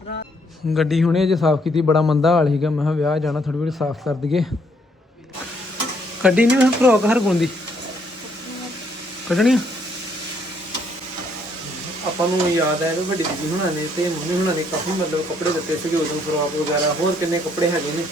ਰਾਤ ਗੱਡੀ ਹੁਣੇ ਜੇ ਸਾਫ਼ ਕੀਤੀ, ਬੜਾ ਮੰਦਾ ਹਾਲ ਸੀਗਾ। ਮੈਂ ਕਿਹਾ ਵਿਆਹ ਜਾਣਾ ਥੋੜੀ ਬੜੀ ਸਾਫ਼ ਕਰ ਦਈਏ। ਕੱਢੀ ਨਹੀਂ, ਮੈਂ ਫਰੋਕ ਹਰ ਗੁੰਦੀ ਕੱਢਣੀ ਆਪਾਂ ਨੂੰ ਯਾਦ ਆਇਆ ਕਿ ਵੱਡੀ ਦੀਦੀ ਹੁਣਾਂ ਨੇ ਤੇ ਮੰਮੀ ਹੁਣਾਂ ਨੇ ਕਾਫੀ ਮਤਲਬ ਕੱਪੜੇ ਦਿੱਤੇ ਸੀਗੇ, ਉਦੋਂ ਫਰੋਕ ਵਗੈਰਾ, ਹੋਰ ਕਿੰਨੇ ਕੱਪੜੇ ਹੈਗੇ ਨੇ।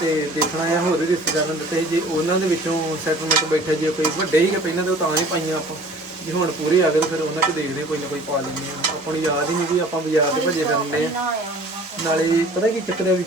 ਤੇ ਦੇਖਣਾ ਆ, ਹੋਰ ਵੀ ਰਿਸ਼ਤੇਦਾਰਾਂ ਨੂੰ ਦਿੱਤੇ ਜੇ ਉਹਨਾਂ ਦੇ ਵਿੱਚੋਂ ਸੈਟਲਮੈਂਟ ਬੈਠਾ, ਜੇ ਕੋਈ ਵੱਡੇ ਹੀ ਪਹਿਲਾਂ ਤਾਂ ਉਹ ਤਾਂ ਨਹੀਂ ਪਾਈਆਂ ਆਪਾਂ। ਜੇ ਹੁਣ ਪੂਰੇ ਆ ਗਏ, ਫਿਰ ਉਹਨਾਂ 'ਚ ਦੇਖਦੇ ਕੋਈ ਨਾ ਕੋਈ ਪਾ ਲੈਂਦੇ ਆ ਆਪਾਂ ਨੂੰ ਯਾਦ ਹੀ ਨਹੀਂ ਵੀ ਆਪਾਂ ਬਾਜ਼ਾਰ ਦੇ ਭੱਜੇ ਫਿਰਦੇ ਆ ਨਾਲੇ ਪਤਾ ਕੀ ਚੱਕਰ ਹੈ ਵੀ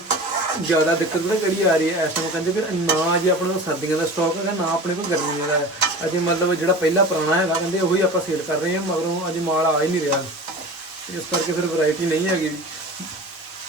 ਜ਼ਿਆਦਾ ਦਿੱਕਤ ਪਤਾ ਕਿਹੜੀ ਆ ਰਹੀ ਹੈ? ਇਸ ਟਾਈਮ ਕਹਿੰਦੇ ਫਿਰ ਨਾ ਅਜੇ ਆਪਣੇ ਕੋਲ ਸਰਦੀਆਂ ਦਾ ਸਟਾਕ ਹੈਗਾ ਨਾ ਆਪਣੇ ਕੋਲ ਗਰਮੀਆਂ ਦਾ। ਹੈ। ਅਜੇ ਮਤਲਬ ਜਿਹੜਾ ਪਹਿਲਾ ਪੁਰਾਣਾ ਹੈਗਾ ਕਹਿੰਦੇ ਉਹੀ ਆਪਾਂ ਸੇਲ ਕਰ ਰਹੇ ਹਾਂ ਮਗਰੋਂ ਅਜੇ ਮਾਲ ਆ ਹੀ ਨਹੀਂ ਰਿਹਾ। ਇਸ ਕਰਕੇ ਫਿਰ ਵੈਰਾਈਟੀ ਨਹੀਂ ਹੈਗੀ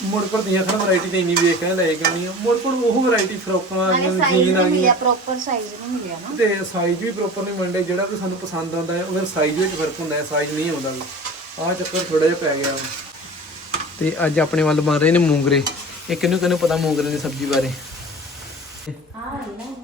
ਮੁੜ ਪਰ ਦੀਆਂ ਖੜਾ ਵੈਰਾਈਟੀ ਤੇ ਇੰਨੀ ਵੇਖ ਕੇ ਲੈ ਕੇ ਆ ਮੁੜ ਪਰ ਉਹ ਵੈਰਾਈਟੀ ਫਰੋਕਾਂ ਜੀਨ ਆ ਗਈ ਪ੍ਰੋਪਰ ਸਾਈਜ਼ ਨਹੀਂ ਮਿਲਿਆ ਨਾ। ਤੇ ਸਾਈਜ਼ ਵੀ ਪ੍ਰੋਪਰ ਨਹੀਂ ਮਿਲਦੇ ਜਿਹੜਾ ਵੀ ਸਾਨੂੰ ਪਸੰਦ ਆਉਂਦਾ ਹੈ ਉਹਦੇ ਸਾਈਜ਼ ਵਿੱਚ ਫ਼ਰਕ ਹੁੰਦਾ ਹੈ ਸਾਈਜ਼ ਨਹੀਂ ਆਉਂਦਾ। ਆਹ ਚੱਕਰ ਥੋੜਾ ਜਿਹਾ ਪੈ ਗਿਆ। ਤੇ ਅੱਜ ਆਪਣੇ ਵੱਲ ਬਣ ਰਹੇ ਨੇ ਮੂੰਗਰੇ। ਇਹ ਕਿਹਨੂੰ ਕਿਹਨੂੰ ਪਤਾ ਮੂੰਗਰੇ ਦੀ ਸਬਜ਼ੀ ਬਾਰੇ?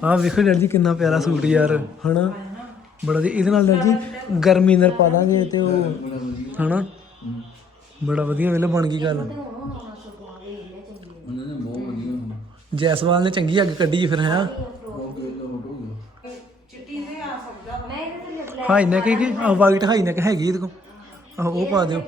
ਆਹ ਵੇਖੋ ਡਰ ਜੀ ਕਿੰਨਾ ਪਿਆਰਾ ਸੂਟ ਯਾਰ ਹਨਾ? ਬੜਾ ਜੀ ਇਹਦੇ ਨਾਲ ਡਰ ਜੀ ਗਰਮੀ ਨਾਲ ਪਾ ਦਾਂਗੇ ਤੇ ਉਹ ਹਨਾ? ਬੜਾ ਵਧੀਆ ਵੇਲੇ ਬਣ ਗਈ ਗੱਲ। ਜੈਸਵਾਲ ਨੇ ਚੰਗੀ ਅੱਗ ਕੱਢੀ ਫਿਰ ਹੈ? ਹਾਈ ਨੈਕ ਕਿ ਆ ਵਾਈਟ ਹਾਈ ਨੈਕ ਹੈਗੀ ਇਹਦੇ ਕੋਲ। ਆਹ ਉਹ ਪਾ ਦਿਓ।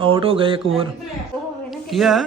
ਆਊਟ ਹੋ ਗਿਆ ਇੱਕ ਹੋਰ। ਕੀ ਆ?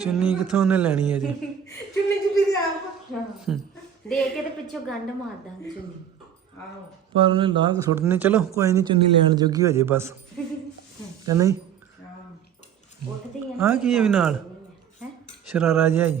ਚੁੰਨੀ ਕਿੱਥੋਂ ਉਹਨੇ ਲੈਣੀ ਹੈ ਜੀ? ਦੇ ਕੇ ਤੇ ਪਿੱਛੋਂ ਗੰਢ ਮਾਰਦਾ ਚੁੰਨੀ। ਪਰ ਉਹਨੇ ਲਾਹ ਕੇ ਸੁੱਟ ਦਿੰਦੇ ਚਲੋ ਕੋਈ ਨਹੀਂ ਚੁੰਨੀ ਲੈਣ ਜੋਗੀ ਹੋ ਜੇ ਬਸ। ਕਿ ਨਹੀਂ? ਆ ਕੀ ਹੈ ਵੀ ਨਾਲ? ਸ਼ਰਾਰਾ ਜਿਹਾ ਹੀ।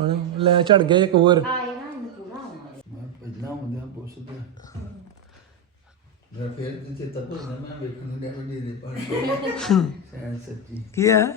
ਹੁਣ ਲੈ ਝੜ ਗਿਆ ਇੱਕ ਹੋਰ ਆਏ ਨਾ ਇਹਨੂੰ ਪੂਰਾ ਆਉਣਾ ਮੈਂ ਪਹਿਲਾਂ ਹੁੰਦਿਆਂ ਪੁੱਛਦਾ ਮੈਂ ਫੇਰ ਜਿੱਥੇ ਤੱਕ ਨਾ ਮੈਂ ਵੇਖਣ ਨੂੰ ਡਿਆ ਵੱਡੀ ਦੇ ਪਾਣੀ ਸ਼ਾਇਦ ਸੱਚੀ ਕੀ ਹੈ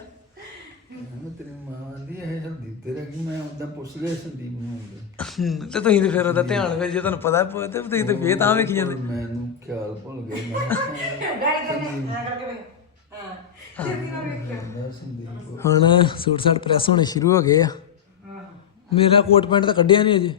ਮੈਂ ਤੇਰੀ ਮਾਂ ਦੀ ਹੈ ਹਲਦੀ ਤੇਰਾ ਕੀ ਮੈਂ ਉਹਦਾ ਪੁੱਛ ਲਿਆ ਸੰਦੀਪ ਨੂੰ ਆਉਂਦਾ ਹਮ, ਤੇ ਤੁਸੀਂ ਤੇ ਫਿਰ ਉਹਦਾ ਧਿਆਨ ਵਿੱਚ ਜੇ ਤੁਹਾਨੂੰ ਪਤਾ ਹੈ ਤੇ ਤੁਸੀਂ ਤੇ ਫੇਰ ਤਾਂ ਵੇਖੀ ਜਾਂਦੇ। ਮੈਨੂੰ ਖਿਆਲ ਭੁੱਲ ਗਿਆ ਮੈਂ। ਸੰਦੀਪ। ਹੁਣ ਸੂਟ ਸਾਟ ਪ੍ਰੈਸ ਹੋਣੇ ਸ਼ੁਰੂ ਹੋ ਗਏ ਆ। ਮੇਰਾ ਕੋਟ ਪੈਂਟ ਤਾਂ ਕੱਢਿਆ ਨਹੀਂ ਅਜੇ।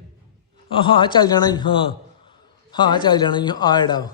ਆ ਹਾਂ ਚੱਲ ਜਾਣਾ ਜੀ ਹਾਂ। ਹਾਂ ਚੱਲ ਜਾਣਾ ਜੀ ਆ ਜਿਹੜਾ। ਆਹੋ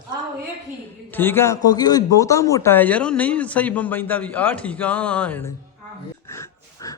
ਠੀਕ ਆ ਕਿਉਂਕਿ ਉਹ ਬਹੁਤਾ ਮੋਟਾ ਹੈ ਯਾਰ ਉਹ ਨਹੀਂ ਸਹੀ ਬੰਬਾਈਂਦਾ ਵੀ ਆ ਠੀਕ ਆ ਆ ਐਨ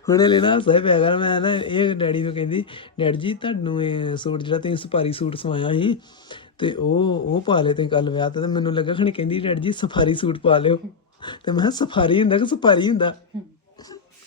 ਹੁਣੇ ਲੈਣਾ ਸਹੀ ਪਿਆ ਕਰ ਮੈਂ ਨਾ ਇਹ ਡੈਡੀ ਨੂੰ ਕਹਿੰਦੀ ਡੈਡ ਜੀ ਤੁਹਾਨੂੰ ਇਹ ਸੂਟ ਜਿਹੜਾ ਤੁਸੀਂ ਸਫਾਰੀ ਸੂਟ ਸਵਾਇਆ ਸੀ ਤੇ ਉਹ ਉਹ ਪਾ ਲਿਓ ਤੁਸੀਂ ਕੱਲ ਵਿਆਹ ਤੇ ਤੇ ਮੈਨੂੰ ਲੱਗਾ ਖਣੀ ਕਹਿੰਦੀ ਡੈਡ ਜੀ ਸਫਾਰੀ ਸੂਟ ਪਾ ਲਿਓ। ਤੇ ਮੈਂ ਕਿਹਾ ਸਫਾਰੀ ਹੁੰਦਾ ਕਿ ਸਫਾਰੀ ਹੁੰਦਾ?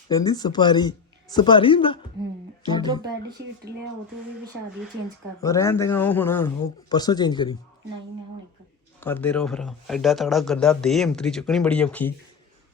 ਕਹਿੰਦੀ ਸਫਾਰੀ ਸਫਾਰੀ ਹੁੰਦਾ? ਹੂੰ ਉਧਰੋਂ ਬੈੱਡ ਸ਼ੀਟ ਲਿਆਓ ਤੇ ਉਹ ਵੀ ਵਿਛਾ ਦੀ ਚੇਂਜ ਕਰ ਉਹ ਰਹਿਣ ਦੇਗਾ ਉਹ ਹੁਣ ਉਹ ਪਰਸੋਂ ਚੇਂਜ ਕਰੀ। ਨਹੀਂ ਮੈਂ ਹੁਣ ਇੱਕ ਕਰਦੇ ਰਹੋ ਫਿਰ। ਐਡਾ ਤਗੜਾ ਗੱਦਾ ਦੇ ਅੰਤਰੀ ਚੁੱਕਣੀ ਬੜੀ ਔਖੀ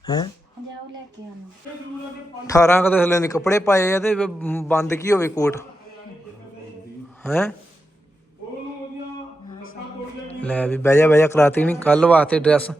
ਹੈ? ਜਾਓ ਲੈ ਕੇ ਆਉਣਾ। 18 ਕਦੇ ਥੱਲੇ ਦੇ ਕੱਪੜੇ ਪਾਏ ਆ ਤੇ ਬੰਦ ਕੀ ਹੋਵੇ ਕੋਟ? ਹੈ? ਲੈ ਵੀ ਬਹਿ ਜਾ ਬਹਿ ਜਾ ਕਰਾਤੀ ਨਹੀਂ ਕੱਲ ਵਾਸਤੇ ਡਰੈਸ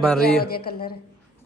ਬਣ ਰਹੀ ਹੈ ਜੇ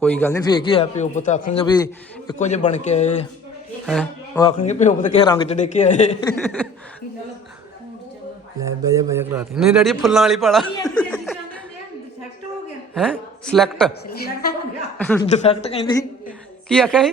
ਕੋਈ ਗੱਲ ਨਹੀਂ ਫੇਕ ਹੀ ਆ। ਪਿਓ ਪੁੱਤ ਆਖਣਗੇ ਵੀ ਇੱਕੋ ਜਿਹੇ ਬਣ ਕੇ ਆਏ ਹੈ? ਉਹ ਆਖਣਗੇ ਪਿਓ ਪੁੱਤ ਕਿਸੇ ਰੰਗ ਚ ਡੇ ਕੇ ਆਏ ਲੈ ਬਹਿ ਜਾ ਬਹਿ ਜਾ ਕਰਾਤੀ। ਨਹੀਂ ਡੈਡੀ ਫੁੱਲਾਂ ਵਾਲੀ ਪਾਲਾ। ਹੈ? ਸਿਲੈਕਟ ਡਿਫੈਕਟ ਕਹਿੰਦੀ? ਕੀ ਆਖਿਆ ਸੀ?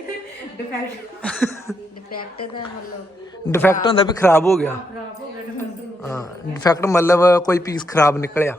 ਡਿਫੈਕਟ ਦਾ ਮਤਲਬ ਡਿਫੈਕਟ ਹੁੰਦਾ ਵੀ ਖਰਾਬ ਹੋ ਗਿਆ। ਹਾਂ ਡਿਫੈਕਟ ਮਤਲਬ ਕੋਈ ਪੀਸ ਖਰਾਬ ਨਿਕਲਿਆ।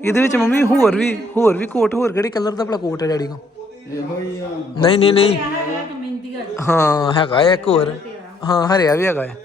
ਇਹਦੇ ਵਿੱਚ ਮੰਮੀ ਹੋਰ ਵੀ ਹੋਰ ਵੀ ਕੋਟ ਹੋਰ ਕਿਹੜੇ ਕਲਰ ਦਾ ਭਲਾ ਕੋਟ ਹੈ ਡੈਡੀ ਕੋ ਇਹੋ ਨਹੀਂ ਨਹੀਂ ਨਹੀਂ। ਹਾਂ ਹੈਗਾ ਹੈ ਇੱਕ ਹੋਰ। ਹਾਂ ਹਰਿਆ ਵੀ ਹੈਗਾ ਹੈ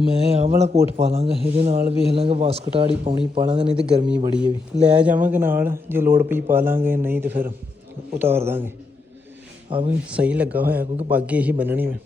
ਮੈਂ ਆਹ ਵਾਲਾ ਕੋਟ ਪਾ ਲਾਂਗਾ, ਇਹਦੇ ਨਾਲ ਵੇਖ ਲਾਂਗੇ ਬਾਸਕਟ ਵਾਲੀ ਪਾਉਣੀ ਪਾ ਲਾਂਗੇ, ਨਹੀਂ ਤੇ ਗਰਮੀ ਬੜੀ ਹੈ ਵੀ। ਲੈ ਜਾਵਾਂਗੇ ਨਾਲ, ਜੇ ਲੋੜ ਪਈ ਪਾ ਲਾਂਗੇ, ਨਹੀਂ ਤੇ ਫਿਰ ਉਤਾਰ ਦਾਂਗੇ। ਆ ਵੀ ਸਹੀ ਲੱਗਾ ਹੋਇਆ, ਕਿਉਂਕਿ ਪਾਗੇ ਇਹੀ ਬੰਨਣੀ ਮੈਂ।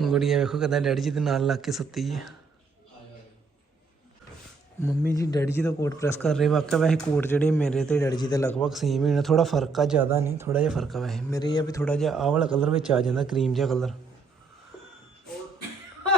ਗੁੜੀਆ ਵੇਖੋ ਕਦਾਂ ਡੈਡੀ ਜੀ ਦੇ ਨਾਲ ਲੱਗ ਕੇ ਸੁੱਤੀ ਹੈ। ਮੰਮੀ ਜੀ, ਡੈਡੀ ਜੀ ਦਾ ਕੋਟ ਪ੍ਰੈਸ ਕਰ ਰਹੇ, ਵਾਕਿਆ ਵੈਸੇ ਕੋਟ ਜਿਹੜੇ ਮੇਰੇ ਤੇ ਡੈਡੀ ਜੀ ਦੇ ਲਗਭਗ ਸੇਮ ਹੀ ਨੇ ਥੋੜਾ ਫ਼ਰਕ ਆ ਜ਼ਿਆਦਾ ਨਹੀਂ ਥੋੜਾ ਜਿਹਾ ਫ਼ਰਕ ਆ ਵੈਸੇ। ਮੇਰੇ ਇਹ ਆ ਵੀ ਥੋੜਾ ਜਿਹਾ ਆਹ ਵਾਲਾ ਕਲਰ ਵਿੱਚ ਆ ਜਾਂਦਾ ਕਰੀਮ ਜਿਹਾ ਕਲਰ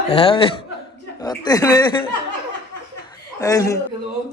ਹੈ? ਵੇ ਆ ਤੇਰੇ।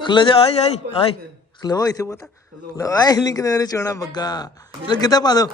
ਖਲੋ ਜਾ ਆਈ ਆਈ ਆਈ। ਖਲੋ ਇੱਥੇ ਪਤਾ। ਖਲੋ। ਆਈ ਨਹੀਂ ਕਿਤੇ ਮੇਰੇ ਚੋਣਾ ਬੱਗਾ। ਚਲੋ ਗਿੱਧਾ ਪਾ ਦੋ।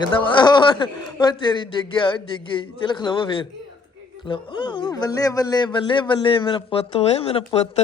ਗਿੱਧਾ ਪਾ ਦੋ। ਉਹ ਤੇਰੀ ਡਿੱਗ ਗਿਆ ਡਿੱਗ ਗਈ। ਚਲੋ ਖਲੋਵੋ ਫੇਰ। ਖਲੋ। ਓ, ਬੱਲੇ ਬੱਲੇ ਬੱਲੇ ਬੱਲੇ ਮੇਰਾ ਪੁੱਤ ਓਏ ਮੇਰਾ ਪੁੱਤ।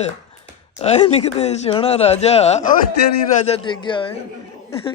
ਆਈ ਨਹੀਂ ਕਿਤੇ ਸੋਹਣਾ ਰਾਜਾ। ਓ ਤੇਰੀ ਰਾਜਾ ਡਿੱਗ ਗਿਆ ਓਏ।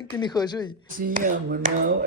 ਕਿੰਨੀ ਖੁਸ਼ ਹੋਈ। ਸੀਆਂ ਮਨਾਓ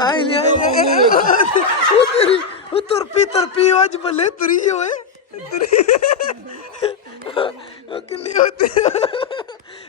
ਆਈ ਨਹੀਂ ਆਈ ਨੀ। ਉਹ ਤੇਰੀ ਉਹ ਤੁਰਪੀ ਤੁਰਪੀ ਅੱਜ ਬੱਲੇ ਤੁਰੀ ਓਏ। ਤੁਰੀ। ਉਹ ਕਿੰਨੀ ਹੋਤੇ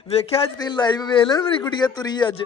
ਵੇਖਿਆ ਅੱਜ ਤੇ ਲਾਈਵ ਵੇਖ ਲੈ ਮੇਰੀ ਗੁੜੀਆ ਤੁਰੀ ਅੱਜ।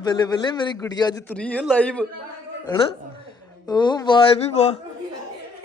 ਬੱਲੇ ਬੱਲੇ, ਮੇਰੀ ਗੁੜੀਆ ਅੱਜ ਤੁਰੀ ਹੈ ਲਾਈਵ ਹੈਨਾ? ਉਹ ਵਾਹ ਵੀ ਵਾਹ।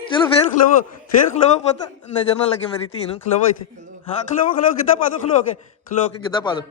ਚਲੋ ਫੇਰ ਖਲੋਵੋ ਫੇਰ ਖਲੋਵੋ ਪਤਾ। ਨਜ਼ਰ ਨਾ ਲੱਗੇ ਮੇਰੀ ਧੀ ਨੂੰ, ਖਲੋਵੋ ਇੱਥੇ। ਹਾਂ, ਖਲੋਵੋ ਖਲੋ ਗਿੱਧਾ ਪਾ ਦੋ, ਖਲੋ ਕੇ। ਖਲੋ ਕੇ ਗਿੱਧਾ ਪਾ ਦੋ।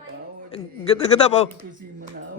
ਗਿੱਧਾ ਗਿੱਧਾ ਪਾਓ।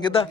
ਗਿੱਧਾ।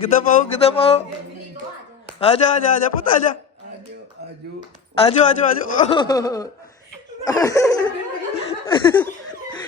ਗਿੱਧਾ ਪਾਓ ਗਿੱਧਾ ਪਾਓ। ਆ ਜਾ ਆ ਜਾ ਆ ਜਾ ਪੁੱਤ ਆ ਜਾ ਆਜੋ। ਆਜੋ ਆਜੋ ਆਜੋ।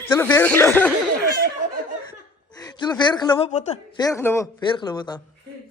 ਚਲੋ ਫੇਰ ਖਲੋ। ਚਲੋ ਫੇਰ ਖਲੋਵੋ ਪੁੱਤ ਫੇਰ ਖਲੋਵੋ ਫੇਰ ਖਲੋਵੋ ਤਾਂ।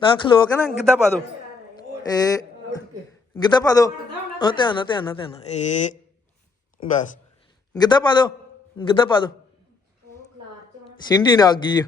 ਤਾਂ ਖਲੋ ਕੇ ਨਾ ਗਿੱਧਾ ਪਾ ਦੋ। ਇਹ ਗਿੱਧਾ ਪਾ ਦੋ। ਉਹ ਧਿਆਨ ਨਾਲ ਧਿਆਨ ਨਾਲ ਧਿਆਨ ਨਾਲ। ਇਹ ਬਸ। ਗਿੱਧਾ ਪਾ ਦੋ ਗਿੱਧਾ ਪਾ ਦੋ। ਸਿੰਡੀ ਨਾ ਗਈ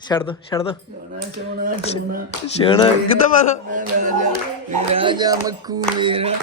ਛੱਡ ਦੋ ਛੱਡ ਦੋ। ਸੋਨਾ ਸੋਨਾ ਸੋਨਾ ਸਿਆਣਾ ਗਿੱਧਾ ਪਾ ਦੋ ਰਾਜਾ ਰਾਜਾ ਮੱਖੂ ਮੇਰਾ।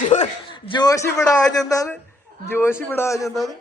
ਜੋ- ਜੋਸ਼ ਹੀ ਬੜਾ ਆ ਜਾਂਦਾ ਨੇ। ਜੋਸ਼ ਹੀ ਬੜਾ ਆ ਜਾਂਦਾ ਨੇ।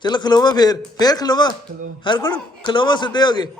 ਚਲੋ ਖਲੋਵਾ ਫੇਰ ਫੇਰ ਖਲੋਵਾ? ਹਰ ਗੁਣ ਖਲੋਵਾ ਸਿੱਧੇ ਹੋ ਗਏ।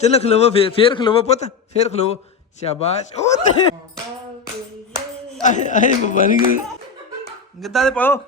ਚਲੋ ਖਲੋਵਾ ਫੇਰ ਫੇਰ ਖਲੋਵਾ ਪੁੱਤ ਫੇਰ ਖਲੋਵਾ। ਸ਼ਾਬਾਸ਼। ਉਹ ਤੇ ਆਏ ਆਏ ਬੱਬਾ ਨਹੀਂ ਗਿੱਧਾ ਦੇ ਪਾਓ।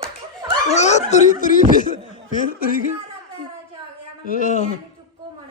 ਉਹ ਤੁਰੀ ਤੁਰੀ ਫੇਰ ਫੇਰ ਤੁਰੀ ਗਈ।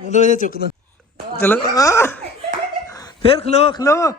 ਮਤਲਬ ਇਹ ਚੁੱਕਦਾ। ਚਲੋ ਆ ਫੇਰ ਖਲੋ ਖਲੋ।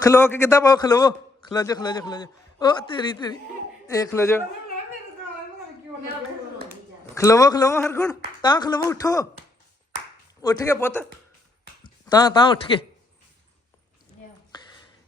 ਖਲੋ ਕੇ ਕਿੱਦਾਂ ਪਾਓ? ਖਲੋ। ਖਲੋ ਜਾ ਖਲੋ ਜਾ ਖਲੋ ਜਾ। ਉਹ ਤੇਰੀ ਤੇਰੀ। ਇਹ ਖਲੋ ਜਾ। ਖਲੋਵੋ ਖਲੋਵੋ ਹਰ ਗੁਣ ਤਾਂ ਖਲੋਵੋ ਉਠੋ। ਉੱਠ ਕੇ ਪੁੱਤ। ਤਾਂ ਤਾਂ ਉੱਠ ਕੇ।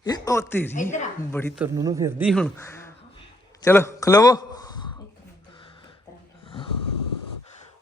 ਇਹ ਉਹ ਤੇਰੀ। ਬੜੀ ਤੁਰਨ ਨੂੰ ਫਿਰਦੀ ਹੁਣ। ਚਲੋ ਖਲੋਵੋ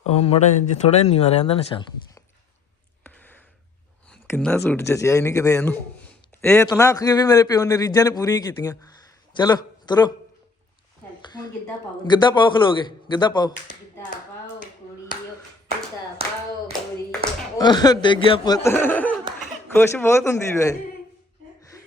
ਉਹ ਮੜਾ ਜੇ ਥੋੜਾ ਨੀਵਾ ਰਹਿੰਦਾ ਨਾ, ਚੱਲ। ਕਿੰਨਾ ਸੂਟ ਜਚਿਆ ਹੀ ਨਹੀਂ ਕਿਤੇ ਇਹਨੂੰ। ਇਹ ਤਾਂ ਨਾ ਆਖ ਵੀ ਮੇਰੇ ਪਿਓ ਨੇ ਰੀਝਾਂ ਨੇ ਪੂਰੀਆਂ ਕੀਤੀਆਂ। ਚਲੋ, ਤੁਰੋ। ਹੁਣ ਗਿੱਧਾ ਪਾਓ ਗਿੱਧਾ ਪਾਓ ਖਲੋਗੇ। ਗਿੱਧਾ ਪਾਓ। ਗਿੱਧਾ ਪਾਓ ਕੁੜੀਓ ਗਿੱਧਾ ਪਾਓ ਕੁੜੀਓ ਡਿੱਗ ਗਿਆ ਪੁੱਤ। ਖੁਸ਼ ਬਹੁਤ ਹੁੰਦੀ ਵੇ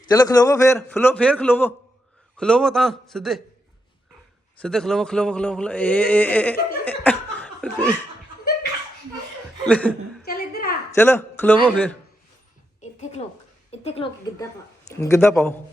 ਚਲੋ, ਖਲੋਵੋ ਫੇਰ। ਖਲੋ ਫੇਰ ਖਲੋਵੋ। ਖਲੋਵੋ ਤਾਂ, ਸਿੱਧੇ। ਸਿੱਧੇ ਖਲੋਵੋ ਖਲੋਵੋ ਖਲੋਵੋ ਖਲੋ ਏ ਏ ਏ ਚੱਲ ਇੱਧਰ ਆ। ਚਲੋ ਖਲੋਵੋ ਫੇਰ। ਇੱਥੇ ਖਲੋ ਇੱਥੇ ਖਲੋ ਕੇ ਗਿੱਧਾ ਪਾ। ਗਿੱਧਾ ਪਾਓ।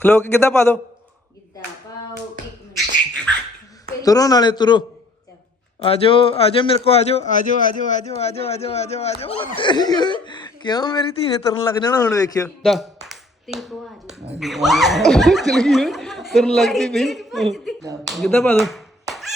ਖਲੋ ਕੇ ਗਿੱਧਾ ਪਾ ਦਿਓ ਗਿੱਧਾ ਪਾਓ ਇੱਕ ਮਿੰਟ। ਤੁਰੋ ਨਾਲੇ ਤੁਰੋ। ਆਜੋ ਆਜੋ ਮੇਰੇ ਕੋ ਆਜੋ ਆਜੋ ਆਜੋ ਆਜੋ ਆਜੋ ਆਜੋ ਆਜੋ ਆਜੋ। ਕਿਉਂ ਮੇਰੀ ਧੀ ਨੇ ਤੁਰਨ ਲੱਗ ਜਾਣਾ ਹੁਣ ਵੇਖਿਓ। ਦਾ ਤੀ ਕੋ ਆ ਜਾਓ। ਚਲ ਗਈ ਤੁਰਨ ਲੱਗਦੀ ਪਈ। ਗਿੱਧਾ ਪਾ ਦੋ।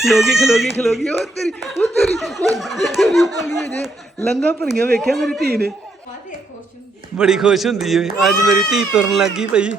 ਖਲੋਗੀ ਖਲੋਗੀ ਖਲੋਗੀ। ਉਹ ਤੇਰੀ ਉਹ ਤੇਰੀ ਉਹ ਤੇਰੀ ਬੋਲੀ ਜੇ। ਲੰਗਾ ਭਰੀਆਂ ਵੇਖਿਆ ਮੇਰੀ ਧੀ ਨੇ। ਬੜੀ ਖੁਸ਼ ਹੁੰਦੀ ਓਏ ਅੱਜ ਮੇਰੀ ਧੀ ਤੁਰਨ ਲੱਗੀ ਪਈ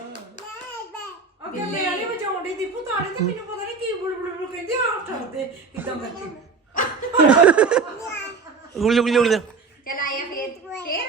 ਅੱਗੇ ਲੈ ਆਲੀ ਵਜਾਉਂਦੀ ਦੀ ਪੁਤਾੜੀ ਤੇ ਮੈਨੂੰ ਪਤਾ ਨਹੀਂ ਕੀ ਬੁੜ ਬੁੜ ਬੁੜ ਕਹਿੰਦੇ ਆ ਠਰਦੇ ਕਿਦਾਂ ਮਰਜ਼ੀ। ਗੁਲੀ ਗੁਲੀ ਗੁਲੀ ਚੱਲ ਆਇਆ ਫੇਰ ਫੇਰ?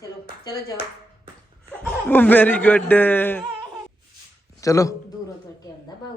ਚਲੋ ਚਲੋ ਜਾਓ। ਵੈਰੀ ਗੁੱਡ ਚਲੋ। ਦੂਰੋਂ ਤੁਰ ਕੇ ਆਉਂਦਾ ਬਾਊ।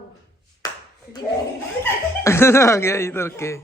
ਆ ਗਿਆ ਜੀ ਤੁਰ ਕੇ।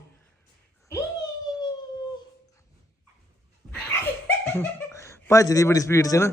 ਭੱਜਦੀ ਬੜੀ ਸਪੀਡ 'ਚ ਨਾ।